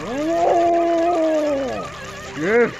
Oh! Yes,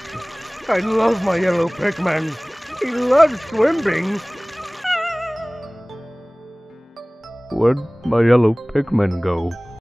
I love my yellow Pikmin. He loves swimming. Where'd my yellow Pikmin go?